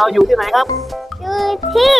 เราอยู่ที่ไหนครับ อยู่ที่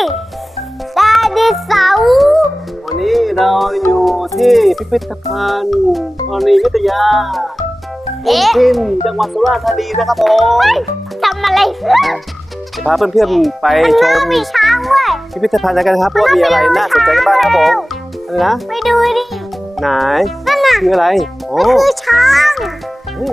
ดาดิเสาร์วันนี้เราอยู่ที่พิพิธภัณฑ์ธรณีวิทยาบุญทินจังหวัดสุราษฎร์ธานีนะครับผมทำอะไรจะพาเพื่อนๆไปมันชเริ่มมมีช้างเว้ยพิพิธภัณฑ์กันนะครับว่ามีอะไรน่าสนใจกันบ้างครับผมอะไรนะไปดูดิไหนนั่นน่ะคืออะไรโอ้คือช้างนี่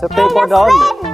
สเต็กโกดอนส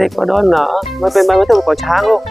เต็กโกดอนเหรอมันเป็นใบวัตถุของช้างลูก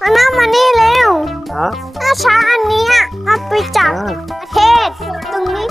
มันน่ามานี่เร็วฮะถ้าช้างอันเนี้ยเอาไปจากอ่าประเทศตรงนี้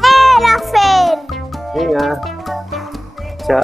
เทลาเฟนนี่ไงใช่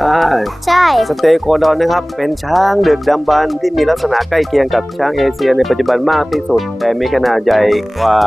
ใช่สเตโกดอนนะครับ เป็นช้างดึกดำบรรพ์ที่มีลักษณะใกล้เคียงกับช้างเอเชียในปัจจุบันมากที่สุด แต่มีขนาดใหญ่กว่า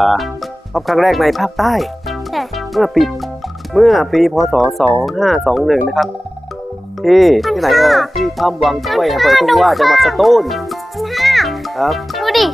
พบครั้งแรกในภาคใต้ใช่เมื่อปีเมื่อปีพศ 2521 นะครับ ที่ที่ไหนเอ่ยที่ถ้ำวังกล้วยอำเภอทุ่งว่าจังหวัดสตูลครับดูดิ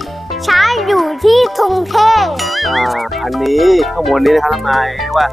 ช้างอยู่ที่ทุงเทพอ่าอันนี้ข้อมูลนี้นะครับนายเรียกว่า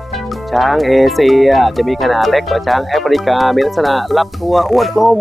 ช้างเอเชียจะมีขนาดเล็กกว่าช้างแอฟริกา มีลักษณะลำตัวอ้วนกลม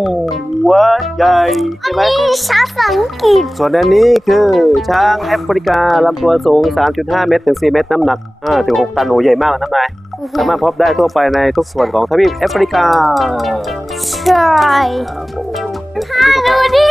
หัวใหญ่ใช่ไหมนี่ช้างสังกฤษส่วนอันนี้คือช้างแอฟริกาลำตัวสูง 3.5 เมตรถึง 4 เมตร น้ำหนัก5ถึง6ตันโอ้ใหญ่มากนะน้ำนาย สามารถพบได้ทั่วไปในทุกส่วนของทวีปแอฟริกาใช่ดูดิ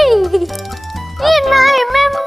นี่นายแม่มด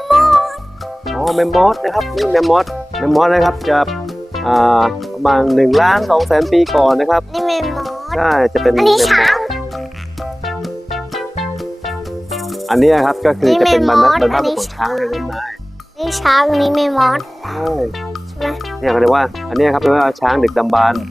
อ๋อแมมมอสนะครับนี่แมมมอสแมมมอสนะครับจะอ่าประมาณ1ล้าน2แสนปีก่อนนะครับนี่แม่มดใช่จะเป็นอันนี้แมมมอช้างสอันเนี้ยครับก็คือนี่จะเป็นบรรแมทัมดมอสบรรทัดอันนี้ของช้างเลยนะนายนี่ช้างนี่แม่มดใช่ใช่ไหม เนี่ยเขาเรียกว่า อันเนี้ยครับเรียกว่าช้างดึกดำบรรพ์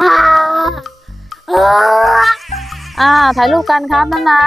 อ่าเอออ่าถ่ายรูปกันครับนานา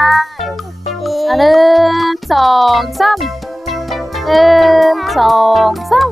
อะหนึ่งสองสามหนึ่งสองสาม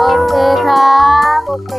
โอเคครับโอเค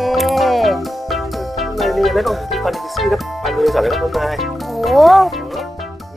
ข้างในมีอะไรบ้างฟันดิซี่ครับฟันดิซี่อะไรครับข้างในโอ้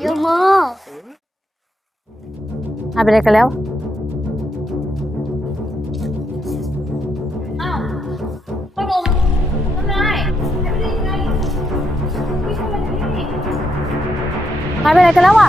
เยอะมากหายไปไหนกันแล้วอ้าว หายไปไหนกันแล้วอะ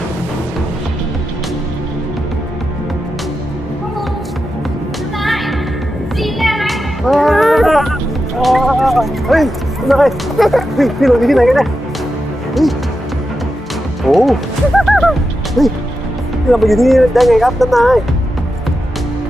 เฮ้ยข้างในเฮ้ยพี่เราอยู่ที่ไหนกันเนี่ยเฮ้ยโอ้เฮ้ยนี่เรามาอยู่ที่นี่ได้ไงครับท่านนาย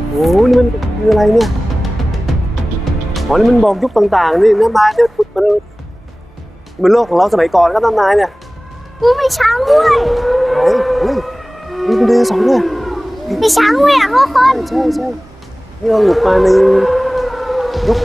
โอ้นี่มันคืออะไรเนี่ยอ๋อนี่มันบอกยุคต่างๆนี่ท่านนายเนี่ยมันมันโลกของเราสมัยก่อนครับท่านนายเนี่ย นี่มีช้างด้วยเฮ้ยเฮ้ยมีเป็นเดือนสองเนี่ยมีช้างด้วยอะทุกคนใช่ใช่นี่เราหลุดมาในยุค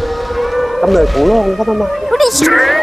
กำเนิดของโลกนะครับท่านนายเนี่ยดูดิช้าง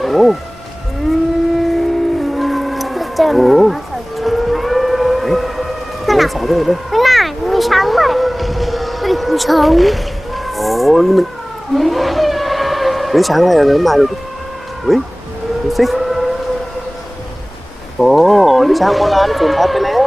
โอ้เจอโหนั่นเดือน่ะนสองเดือนเลยไม่น่ามีช้างด้วยดูดิมีช้างโอ้นี่มันเฮ้ยช้างอะไรอะน้ำลายดูดิเฮ้ยดูสิ โอ้นี่ช้างโบราณสูญพันธุ์ไปแล้ว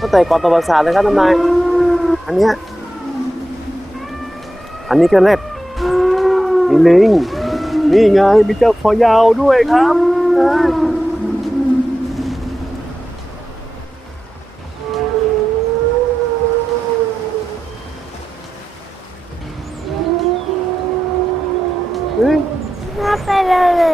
ตั้งแต่ก่อนประวัติศาสตร์เลยครับน้ำนาย อันเนี้ย อันนี้ก็เล็บมีลิง นี่ไงมีเจ้าคอยาวด้วยครับ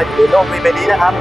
เรายอยู่ในโลกใบนี้นะครับ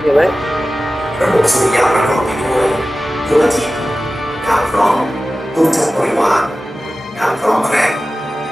เห็นไหมระบบสุริยะประกอบไปด้วยดวงอาทิตย์ดาวเคราะห์ดวงจันทร์บริวารดาวเคราะห์แคระ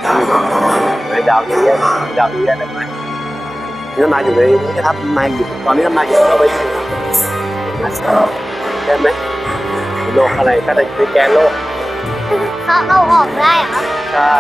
ดาวคราะห์น้อนดาวเอียนดาวเอียนเห็นไหมนี่น้ำนาอยู่ในนี้นะครับน้ำนาอยู่ตอนนี้น้ำนาอยู่ในโลกใบนี้เห็นไหมโลกอะไรก็ได้เป็นแกนโลกเขาเอาออกได้เหรอใช่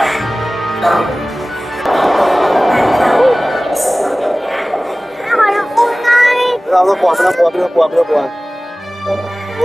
เราเรากลัวไม่ต้องกลัวไม่ต้องกลัวไม่ต้องกลัว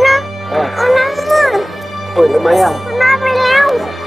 น้าเอาน้าปหวยทำไมอะน้าไปแล้ว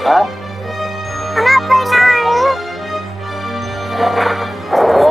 ฮะน้าไปไหน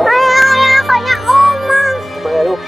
ไม่เอาแล้วขออยากอุ้มมั่งไปลูก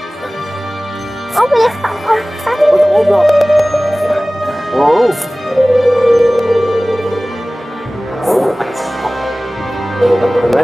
อุ้มไปสองคนไม่ต้องอุ้มหรอกโอ้โห็นไหม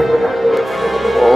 โอ้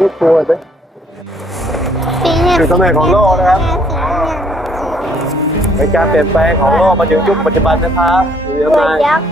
ยกตัวไหม สีเนี่ยคือตำแหน่งของโลกนะครับเป็นการเปลี่ยนแปลงของโลกมาถึงยุคปัจจุบันนะครับมีสีอะไรเนี่ยยักษ์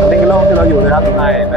อันนี้คือโลกที่เราอยู่นะครับข้างในเห็นไหม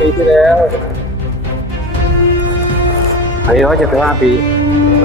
ปีที่แล้วอันนี้ร้อยเจ็ดสิบห้าปี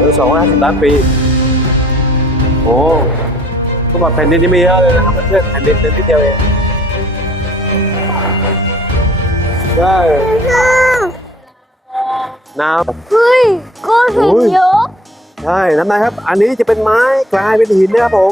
หรือสองร้อยห้าสิบล้านปีโอ้ก็บอกแผ่นดินนี่ไม่เยอะเลยนะครับเพื่อนๆแผ่นดินเป็นนิดเดียวเองใช่น้เฮ้ยก้อนหินเยอะำใช่น้ำนายครับ อันนี้จะเป็นไม้กลายเป็นหินนะครับผม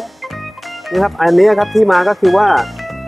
นี่ครับอันนี้ครับที่มาก็คือว่า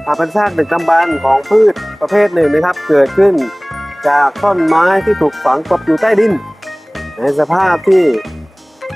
อาเป็นซากดึกดำบรรพ์ของพืชประเภทหนึ่งนะครับ เกิดขึ้นจากท่อนไม้ที่ถูกฝังกลบอยู่ใต้ดิน ในสภาพที่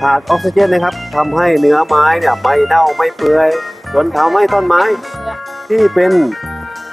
ขาดออกซิเจนนะครับทำให้เนื้อไม้เนี่ยไม่เน่าไม่เปื่อยจนทำให้ต้นไม้ ที่เป็น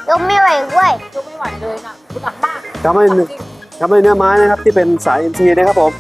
ยกไม่ไหวเว้ยยกไม่ไหวเลยนะคุณหนักมากทำให้ทำให้เนื้อไม้นะครับที่เป็นสายอินทรีย์นะครับผม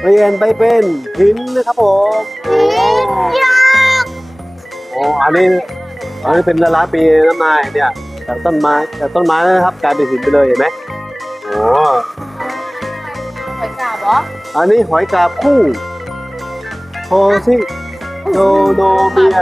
เปลี่ยนไปเป็นหินนะครับผมยักษ์โอ้อันนี้อันนี้เป็นละล้านปีน้ำนายเนี่ยจากต้นไม้จากต้นไม้นะครับกลายเป็นหินไปเลยเห็นไหมโอ้หอยกาบเหรออันนี้หอยกาบคู่ โคซิโดโนเมีย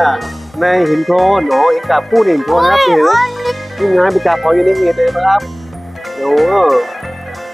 ในหินโคลนโอ้หินกาบคู่ในหินโคลนนะครับเห็นไหมนี่ไงไปจับหอยอยู่ในเห็ดเลยนะครับโอ้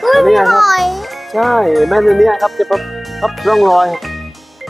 เฮ้ยอันนี้ไม่ครับหน่อยใช่แม่ในเนี้ครับจะพบพบร่องรอย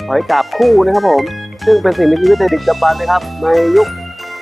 หอยกาบคู่นะครับผม ซึ่งเป็นสิ่งมีชีวิตในดึกดำบรรพ์นะครับ ในยุค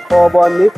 โคบอนิส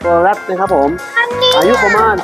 โครัสนะครับผมอันนี้อายุประมาณ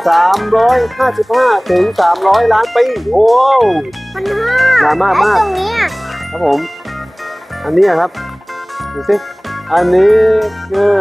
355 ถึง 300 ล้านปี โอ้มันห้านานมากไอ้มากตรงเนี้ยครับผม อันนี้ครับ ดูสิ อันนี้คือ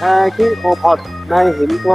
แอคิโอพอดในหินโคล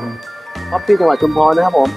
นพบที่จังหวัดชุมพรนะครับผม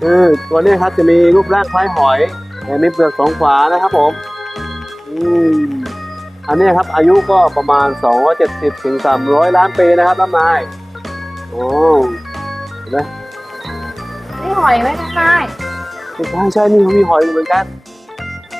คือตัวนี้ครับจะมีรูปร่างคล้ายหอย แต่มีเปลือกสองฝานะครับผม อืม อันนี้ครับ อายุก็ประมาณ 270ถึง300 ล้านปีนะครับน้ำนายโอ้เห็นไหมนี่หอยไหมน้ำนายใช่ใช่นี่เขามีหอยอยู่เหมือนกัน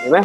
เห็นไหม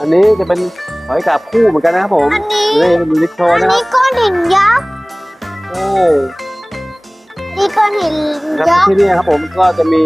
อันนี้จะเป็น หอยกาบคู่เหมือนกันนะครับผมอันนี้นี่เป็นลิโคอันนะครับนี้ก้อนหินยักษ์ใช่นี่ก้อนหินครับยักษ์ที่นี่ครับผมก็จะมี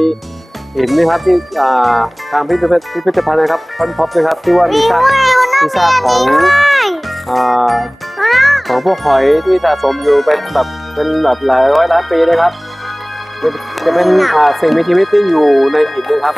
หินนะครับที่อ่าทางพิพิธภัณฑ์พิพิธภัณฑ์นะครับค้นพบนะครับที่ว่ามีมีซากด้วยมันน่ามีซากของ ได้อ่าของพวกหอยที่สะสมอยู่เป็นแบบเป็นแบบหลายร้อยล้านปีนะครับ จะจะเป็นอ่าสิ่งมีชีวิตที่อยู่ในหินนะครับ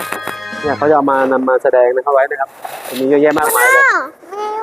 เนี่ยเขาจะเอามานำมาแสดงนะครับไว้นะครับจะมีเยอะแยะมากมายเลยอ้าวมีด้วย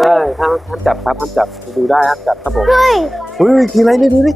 ได้ห้ามห้ามจับครับห้ามจับดูได้ห้ามจับครับผมเฮ้ยเฮ้ยคืออะไรนี่ดูดิ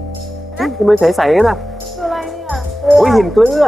เฮ้ยทำไมใสๆกันนะคืออะไรเนี่ยโอ้ยหินเกลือ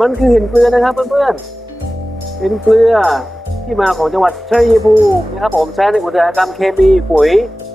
มันคือหินเกลือนะครับเพื่อนๆหินเกลือที่มาของจังหวัดชัยภูมินะครับผมใช้ในอุตสาหกรรมเคมีปุ๋ย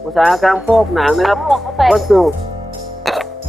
อุตสาหกรรมฟอกหนังนะครับเขาบอกเขาแตกวัสดุ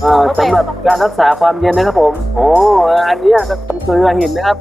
อ่าสำหรับการรักษาความเย็นนะครับผมโอ้อันเนี้ยก็คือเกลือหินนะครับ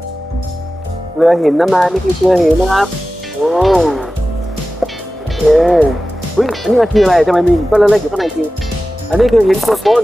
เกลือหินน้ำมันนี่คือเกลือหินนะครับโอ้โอ เคเฮ้ยอันนี้มันคืออะไรทำไมมีก้อนเล็กๆอยู่ข้างในจริงอันนี้คือหินกรวดบน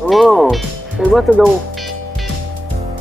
โอ้เป็นวัสดุ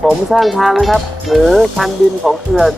ผมสร้างทางนะครับ หรือคันดินของเขื่อน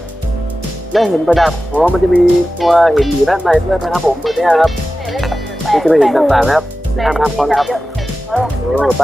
และหินประดับอ๋อมันจะมีตัวหินอยู่ด้านในด้วยนะครับผมตัวเนี้ยครับนี่จะเป็นหินต่างๆนะครับห้ามห้ามพอนะครับโอ้ไป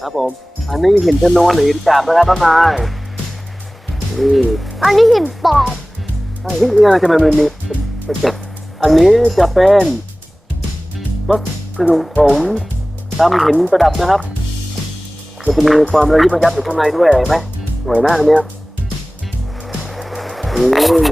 ครับผม อันนี้หินชนวนหรือหินกาบนะครับต้นไม้นี่อันนี้หินปอบ เฮ้ยนี่อะไรจะมันมีเป็นเจ็ดอันนี้จะเป็นวัสดุผมทำหินประดับนะครับ มันจะมีความระยิบระยับอยู่ข้างในด้วยเห็นไหมสวยนะอันเนี้ยอืม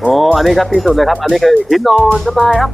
โอ้อันนี้ครับที่สุดเลยครับ อันนี้คือหินอ่อนต้นไม้ครับ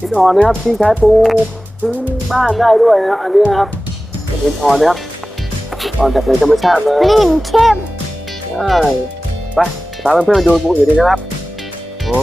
หินอ่อนนะครับ ที่ใช้ปูพื้นบ้านได้ด้วยนะครับอันนี้นะครับเป็นหินอ่อนนะครับหินอ่อนจากในธรรมชาติเลยอันนี้หินเข้มใช่ไป ตาเพื่อนๆไปดูมุมอื่นดีนะครับโอ้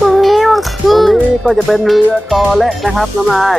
ตรงนี้มันตคืรงอนี้ก็จะเป็นเรือกอและนะครับน้ำนาย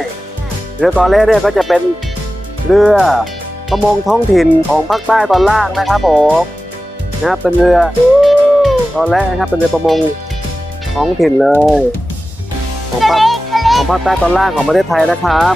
เรือกอเล่เนี่ยก็จะเป็นเรือประมงท้องถิ่นของภาคใต้ตอนล่างนะครับผมนะครับเป็นเรือ ตอนแรกนะครับเป็นเรือประมงท้องถิ่นเลย ของภาคของภาคใต้ตอนล่างของประเทศไทยนะครับ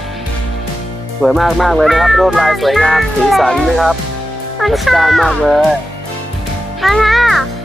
สวยมากมากๆเลยนะครับลวดลายสวยงามสีสันนะครับมันจัดห้าจ้านมากเลย มันห้า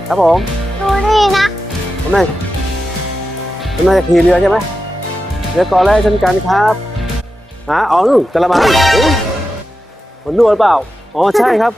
ครับผมดูนี่นะทำไมทำไมจะขี่เรือใช่ไหมเรือกอแรกเช่นกันครับหาอ๋อนู่นกระมังเฮ้ยฝนรั่วหรือเปล่า อ๋อใช่ครับ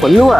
ฝนรั่ว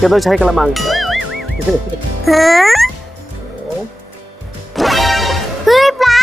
จะต้องใช้กระมังฮะเฮ้ยปลา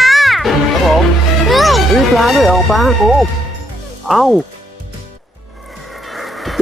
ครับผมเฮ้ยเฮ้ยปลาด้วยเหรอปลาโอ้เอ้าป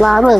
ลาด้วย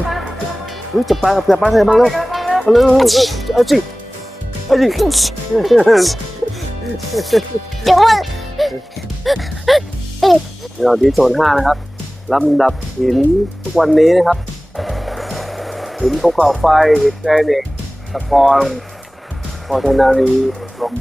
เฮ้ยจับปลาจับปลาใส่บ้างเร็วเอาเร็วเอาสิเอาสิเดี๋ยวมันเดี๋ยวที่โซนห้านะครับลำดับหินทุกวันนี้นะครับ หินภูเขาไฟหินแกรนิตตะกอนโพธนารีกลม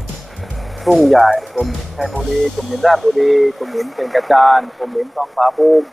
ทุ่งใหญ่กลมหินไทยบุรีกลมหินราชบุรีกลมหินเป็นกระจานกลมหินทองผาภูมิ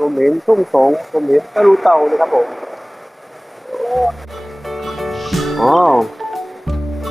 กลมหินทุ่งสงกลมหินตะลูเตานะครับผมอ๋อ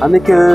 อันนี้คือ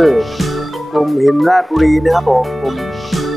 กลุ่มหินราชบุรีนะครับผมกลุ่ม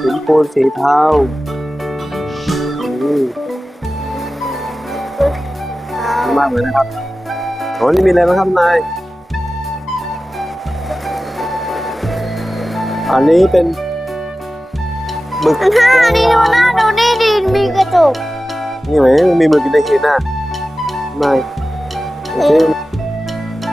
หินปูนสีเทาอืมมากเลยนะครับโอ้นี่มีอะไรบ้างครับนาย อันนี้เป็นหมึกมันห้านี่ดูหน้าดูนี่ดินมีกระจก นี่ไหมมีหมึกอยู่ในหินน่ะนายโอเค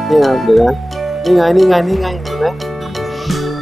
นี่นะเดี๋ยวนะนี่ไงนี่ไงนี่ไงเห็นไหม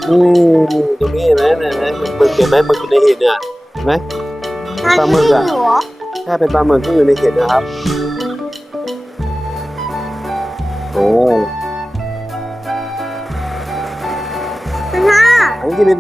อืมตรงนี้เห็นไหมเห็นไหมหมึกเห็นไหมหมึกอยู่ในหินเนี่ยเห็นไหมปลาหมึกอะนนี้เหรอแค่เป็นปลาหมึกที่อยู่ในเห็ดนะครับโอ้มันห้าอันนี้จะเป็น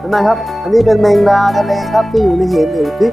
นั่นนะครับ อันนี้เป็นแมงดาทะเลครับที่อยู่ในเห็ดเห็นสิแ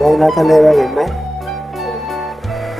มงดาทะเลเราเห็นไหม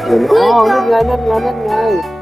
เห็นอ๋อนั่นไงนั่นไงนั่นไง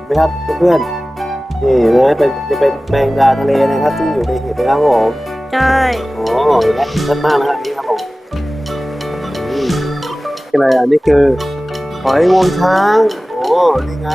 เห็นไหมครับเพื่อนๆนี่นะเป็นจะเป็นแมงดาทะเลนะครับที่อยู่ในเห็ดนะครับผมใช่โอ้เห็นไหมเห็นชัดมากนะครับอันนี้ครับผมอืมอะไรอะนี่คือหอยงวงช้าง โอ้นี่ไง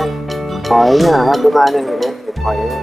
หอยเนี่ยครับดูมาเนี่ยเห็นไหมเห็นหอยไหม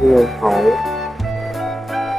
นี่ไงหอย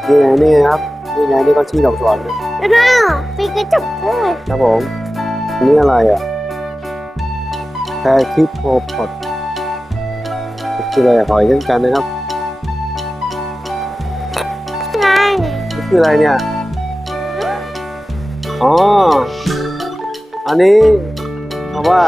นี่ไงนี่ไงครับนี่ไงนี่ก็ชี้ดอกสวนนะมั นห้ามีกระจกด้วยครับผมอันนี่อะไรอะแพรคิปโพพอดคืออะไรอะหอยเช่นกันนะครับ ไงนี่คืออะไรเนี่ย อ๋อ อันนี้เพราะว่า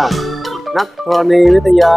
นักธรณีวิทยา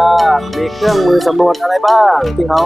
มีเครื่องมือสำรวจอะไรบ้างที่เขา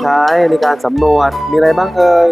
ใช้ในการสำรวจ มีอะไรบ้างเอ่ย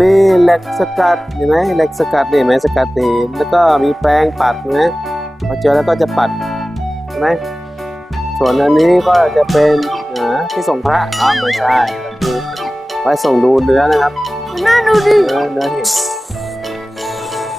มีเหล็กสกัดเห็นไหมเหล็กสกัดเนี่ยเห็นไหมสกัดนี่แล้วก็มีแปรงปัดเห็นไหมพอเจอแล้วก็จะปัดใช่ไหมส่วนอันนี้ก็จะเป็นอ่าที่ส่งพระอ๋อไม่ใช่คือไว้ส่งดูเนื้อนะครับมันน่าดูดิเนื้อเนื้อเห็ด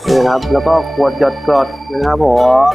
นี่นะครับ แล้วก็ขวดหยดกรดนะครับผม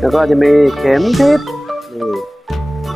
แล้วก็จะมีเข็มทิศนี่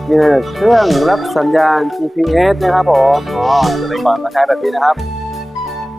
นี่นะเครื่องรับสัญญาณ GPS นะครับผมอ๋อสมัยก่อนก็ใช้แบบนี้นะครับ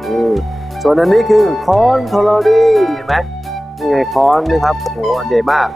นี่ส่วนอันนี้คือค้อนโทรลีเห็นไหมนี่ไงค้อนนะครับโอ้โหอันใหญ่มาก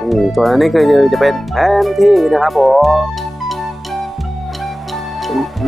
อืมส่วนอันนี้คือจะเป็นแผนที่นะครับผม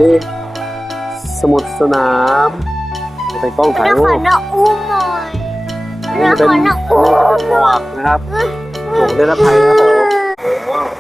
นี่สมุดสนามจะเป็นกล้องถ่ายแล้วรูขอปน้องอุ้มหน่อยแล้วขเป็นอน้องโอ้อุ้มหมวกนะครับหมวกนิรภัยนะครับผม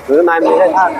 หรือนายมีได้ท่าน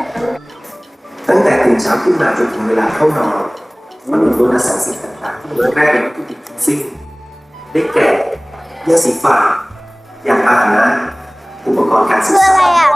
ตั้งแต่ตื่นเช้าขึ้นมาจนถึงเวลาเข้านอนมนุษย์ล้วนอาศัยสิ่งต่างๆที่เหมือนแรกเป็นวัตถุดิบทั้งสิ้นได้แก่ยาสีฟันยาอาหารอุปกรณ์การศึกคือษาอะไรอะ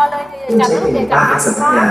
ที่ใช้ในบ้านสำนักงาน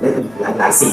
และอีกหลายๆสิ่ง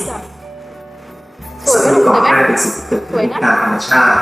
ทรัพยากรแรกเป็นสิ่งที่เกิดขึ้นตามธรรมชาติ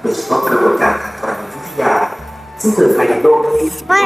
โดยเฉพาะกระบวนการทางธรณีวิทยา ซึ่งเกิดภายในโลกนี้ไม่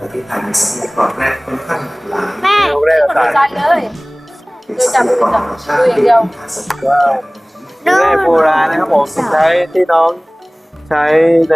ประเทศไทยมีทรัพยากรแรกค่อนข้างหลายแม่โลกแรกกดตายใจเลยเป็นทรัพยากรธรรมชาติที่เป็นฐานสำคัญว้าวแร่โบราณนะครับผมใช้ที่น้องใช้ใน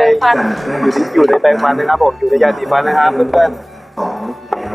อยู่ที่อยู่ในแปรงฟันนะครับผมอยู่ในยาสีฟันนะครับเพื่อนของแล้ว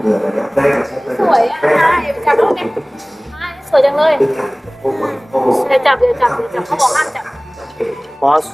เรือระดับแรกใช้ประโยสชวยน์อะแรกใช่จับลูกเนี่ยสสวยจังเลยด้วยการผู้บริโภคเดี๋ยวจับเดี๋ยวจับเดี๋ยวจับเขาบอกห้ามจับบอส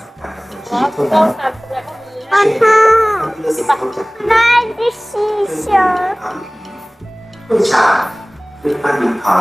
เพราะเราจับแล้วก็มีอันห้า เพื่อสิ่งที่เขาจัดขึ้นได้ดิชิเชอร์ด้วยชาด้วยปั้นดินเผา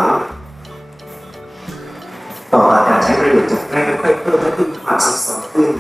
ต่อมาการใช้ประโยชน์จากแร่ค่อยๆเพิ่มและเพิ่มความซับซ้อนขึ้น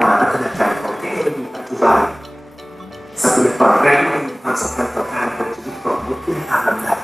ตามพัฒนาการของเทคโนโลยีปัจจุบันทรัพยากรแร่ที่มีความสำคัญต่อการดำรงชีวิตของมนุษย์ขึ้นตามลำดับ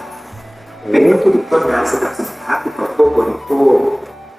เป็นวัตถุดิบต้นน้ำสำหรับสินค้าอุปโภคบริโภค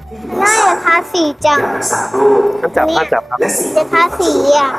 ที่อยู่ในน่าสาจะรทาสีจังยารักษาโรคห้ามจับห้ามจับครับและสิ่งจะทาสีอะ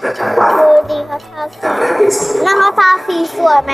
เกิดขึ้นในชีวิตประจำวันดูดีเขาทาสีจากแรกเป็นสมุนแล้วเขาทาสีสวยไหม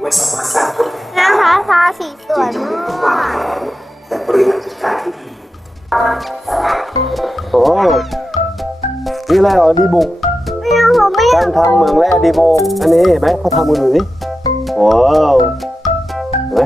ไม่สามารถสร้างผลแล้วเขาทาสีสวยจึงมาต้องวางกแผนและบริหารจัดการที่ดีโอ้นี่อะไรเหรอดีบุกไม่เอาผมไม่การทำเหมืองแร่ดีบุกอันนี้เห็นไหมเขาทำกันอยู่นี่ว้าวเห็นไหม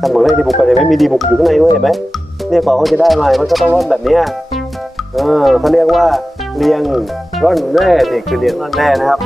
ทำเหมืองแร่ดีบุกกันเห็นไหมมีดีบุกอยู่ข้างในด้วยเห็นไหมเนี่ยกว่าเขาจะได้มามันก็ต้องร่อนแบบเนี้ยเออเขาเรียกว่า เรียงร่อนแร่นี่คือเรียงร่อนแร่นะครับ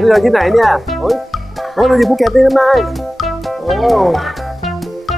นี่เราที่ไหนเนี่ยโอ้ยโอ้ยเราอยู่ภูเก็ตนี่ทำไมโอ้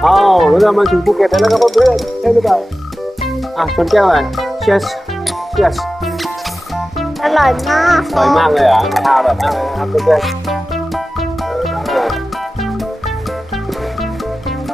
อ้าวแล้วเรามาถึงภูเก็ตแล้วนะครับเพื่อนๆใช่หรือเปล่าอะชนแก้วหน่อย cheers cheers อร่อยมากอร่อยมากเลยเหรอะชาแบบนั้นเลยนะครับเพื่อน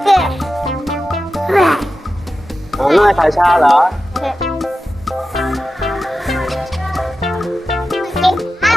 เผ็ดเผ็ดๆเอาง่ายขายชาเหรอ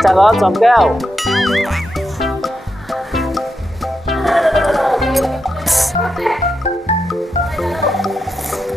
เผ็ดชาร้อนสองแก้ว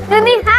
ดูนี่ค่ะ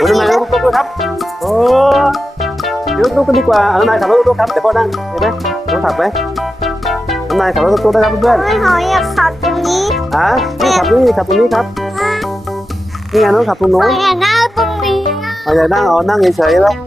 คุณนายรถตุ๊กๆครับ โอ้เดี๋ยวตุ๊กกันดีกว่าเอานายขับรถตุ๊กๆครับเดี๋ยวพ่อนั่งเห็นไหมน้องขับไหมน้องนายขับรถตุ๊กๆได้ครับเพื่อนไม่เขาอยากขับตรงนี้ๆอะนี่ขับนี่ขับตรงนี้ครับ นี่ไงน้องขับตรงเขานู้นอยากนั่งตรงนี้เอาอย่านั่งเอานั่งเฉยๆแล้วโอ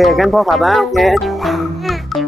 เคงั้นพ่อขับนะโอเค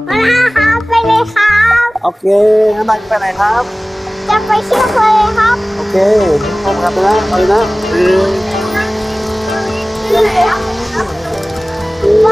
มาครับไปเลยครับ โอเคน้องนายจะไปไหนครับ จะไปเที่ยวทะเลครับ โอเคพ่อขับไปนะเอาเลยนะเออไป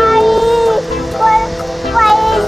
ไปไป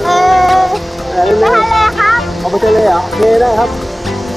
เออเอาไปเลยทะเลครับเอาไปเลยเหรอโอเคได้ครับ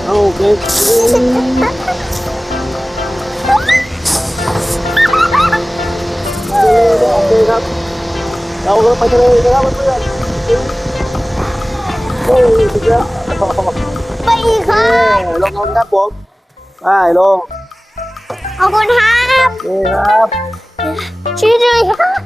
เอาโอเคโอเคครับ เราไปทะเลนะครับเพื่อนโอ้ยสุดยอดไปอีกครับลงลงครับผมไปลงขอบคุณครับโอเครับช่วยด้วยครับ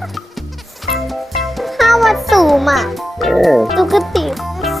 ถ้าวัดสูงอะเอ๊ะปกติ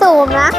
สูงนะ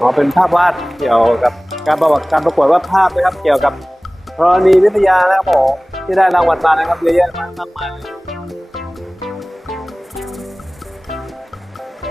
อ๋อเป็นภาพวาดเกี่ยวกับการประวัติการประกวดวาดภาพนะครับเกี่ยวกับ ธรณีวิทยานะครับผมที่ได้รางวัลมานะครับเยอะแยะมากมายเลย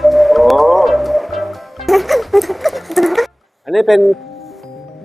โอ้อันนี้เป็น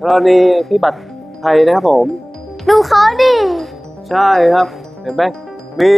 กรณีพิบัติภัยนะครับผม ดูเขาดิ ใช่ครับเห็นไหมมี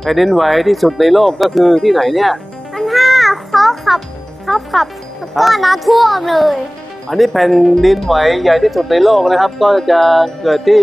แผ่นดินไหวที่สุดในโลกก็คือที่ไหนเนี่ยมันห้าเขาขับเขาขับแล้วก็น้ำท่วมเลย อันนี้แผ่นดินไหวใหญ่ที่สุดในโลกนะครับ ก็จะเกิดที่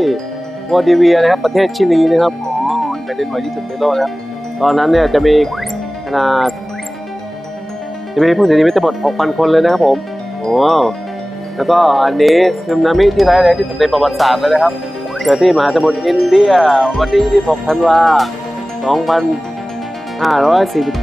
โบลิเวียนะครับ ประเทศชิลีนะครับอ๋อแผ่นดินไหวที่สุดในโลกนะครับตอนนั้นเนี่ยจะมีขนาด จะมีผู้เสียชีวิตทั้งหมด 6,000 คนเลยนะครับผมโอ้แล้วก็อันนี้ซึนามิที่ร้ายแรงที่สุดในประวัติศาสตร์เลยนะครับ เกิดที่มหาสมุทรอินเดียวันที่ 26 ธันวาคม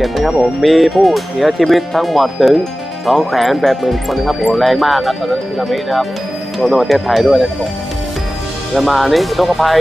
2547 นะครับผม มีผู้เสียชีวิตทั้งหมดถึง 2แสนแปดหมื่นคนนะครับโอ้แรงมากนะตอนนั้นสึนามินะครับรวมทั้งประเทศไทยด้วยนะครับผมแล้วมานี้อุทกภัย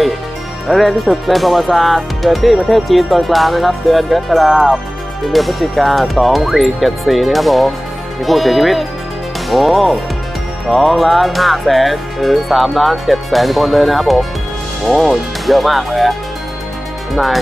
และแรงที่สุดในประวัติศาสตร์เกิดที่ประเทศจีนตอนกลางนะครับ เดือนกรกฎาคมถึงเดือนพฤศจิกา2474 นะครับผมมีผู้เสียชีวิต โอ้สองล้านห้าแสนถึงสามล้านเจ็ดแสนคนเลยนะครับผมโอ้เยอะมากเลยอะนาย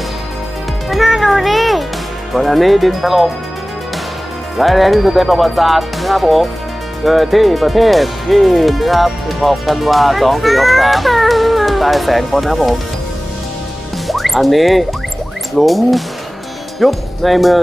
มาหน้าดูนี่ส่วนอันนี้ดินถล่ม ร้ายแรงที่สุดในประวัติศาสตร์นะครับผม เกิดที่ประเทศที่นะครับ 16ธันวา 2463 ตายแสนคนนะครับผม อันนี้หลุมยุบในเมือง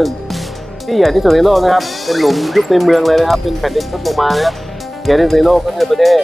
ที่ใหญ่ที่สุดในโลกนะครับ เป็นหลุมยุบในเมืองเลยนะครับ เป็นแผ่นดินทรุดลงมานะครับใหญ่ที่สุดในโลกก็คือประเทศ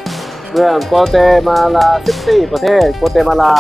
เมืองโกเตมาลาซิตี้ประเทศโกเตมาลา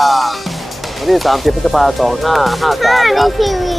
วันที่ 30พฤษภาคม2553หน้านะคในรับทีวี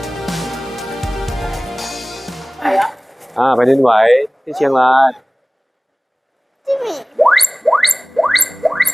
2553 องห้าห้าเจ็ดอ่าแผ่นดินไหวที่เชียงรายที่มี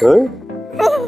เฮ้ยแล้วก็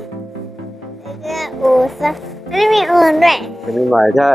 อูซะไม่ได้มีอื่นด้วยแผ่นดินไหวใช่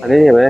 อันนี้เห็นไหม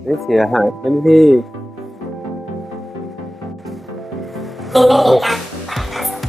อันนี่เสียหายเป็นที่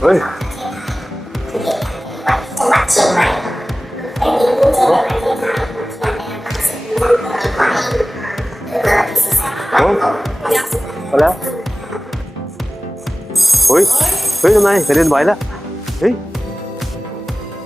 เฮ้ย มาแล้วเฮ้ยเฮ้ยทำไมแผ่นดินไหวแล้วเฮ้ย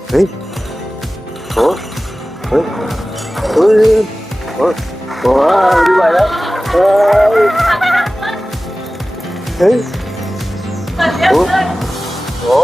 เฮ้ยโอ้เฮ้ยเฮ้ยโอ้โหแผ่นดินไหวแล้วเฮ้ยเฮ้ยโอ้โอ้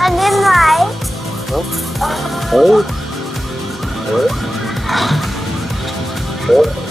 อันนี้ไหวเฮ้ยเฮ้ยเฮ้ย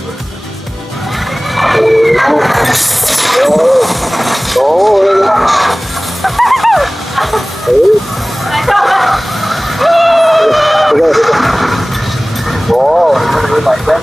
ทำไมไหวแค่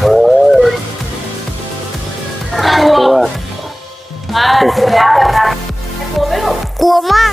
โอ้ตัวกลัวมาก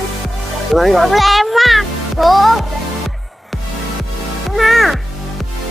อะไรก่อนแรงมากโอ้หน้า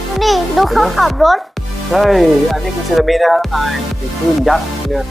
ดูดิดูเขาขับรถใช่อันนี้คือสึนามินะครับนายมีคลื่นยักษ์เนี่ย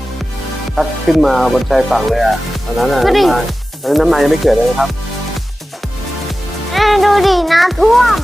พัดขึ้นมาบนชายฝั่งเลยอะตอนนั้นอะดูดิน้ำนายตอนนั้นน้ำนายยังไม่เกิดเลยนะครับอ่าดูดิน้ำท่วม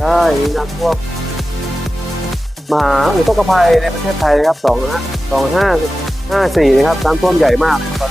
ใช่มีน้ำท่วมมหาอุทกภัยในประเทศไทยนะครับสองห้าสองห้าห้าสี่นะครับน้ำท่วมใหญ่มากนะครับ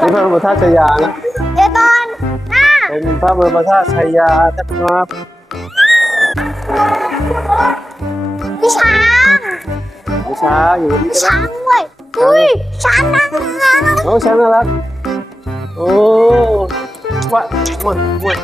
นี่พระบรมธาตุชายานะเดี๋ยวตอนหน้าเป็นพระบรมธาตุชายานะครับพี่ช้างมีช้าอยู่นี่ใช่ไหมช้างด้วยอุ้ยช้างนั่งงา นโอ้ช้างน่ารัก โอ้วะมวนมวน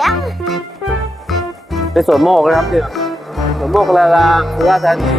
ยังเป็นสวนโมกนะครับเนี่ยสวนโมกกะลาลาสุราษฎร์ธานี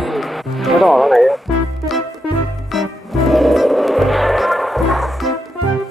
ไม่ต้องออกทางไหนอะ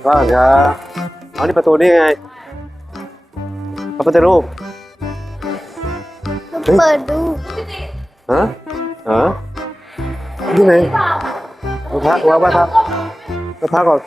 ว่างครับเอานี่ประตูนี่ไงพระพุทธรูปเปิดดูฮะฮะนี่ไงมาพักว่ามาพั กมาพักก่อน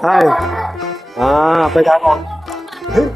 ใช่อ่าไปทางออกเฮ้ย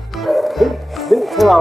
เฮ้ยเฮ้ยพวกเรา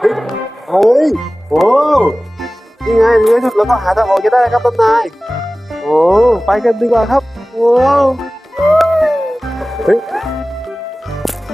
เฮ้ยโอ้นี่ไงในที่สุดเราก็หาทางออกจะได้ครับต้นนายโอ้ไปกันดีกว่าครับโอ้เฮ้ย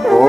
โอ้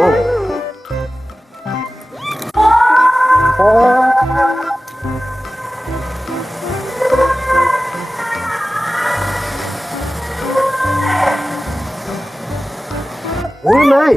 โอ้โอ้ยนาย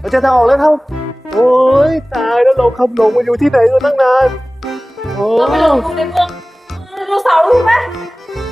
เราจะทางออกแล้วครับ โอ้ยตายแล้วเราขับหลงมาอยู่ที่ไหนกันตั้งนานโอ้เราไปหลงอยู่ในเมืองไดโนเสาร์ใช่ไหม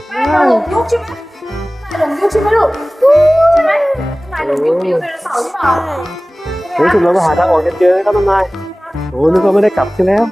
แม่เราหลงยุคใช่ไหมแม่หลงยุคใช่ไหมลูกใช่ไหมนายหลงยุคยุคไดโนเสาร์ใช่เปล่าในที่สุดเราก็หาทางออกกันเจอครับน้องนายโอ้นึกว่าไม่ได้กลับใช่แล้ว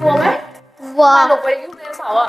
กลัวไหมว้านายหลงไปยุคไดโนเสาร์อะ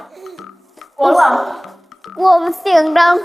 กลัวหรือเปล่า กวมเสียงดัง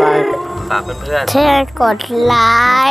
บ๊ายบาฝากเพื่อนๆ ช่วยกดไล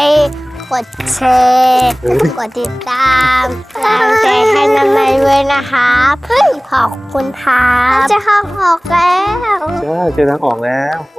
ค์ กดแชร์ กดติดตามกำลังใจให้น้ำมัเด้ยนะคะเพื่อนขอบคุณครัจะข้างออกแล้ว ใช่จะทางออกแล้วโห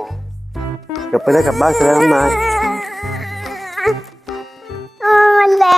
เกือบไปได้กลับบ้านซะแล้วน้องนาย มันแรง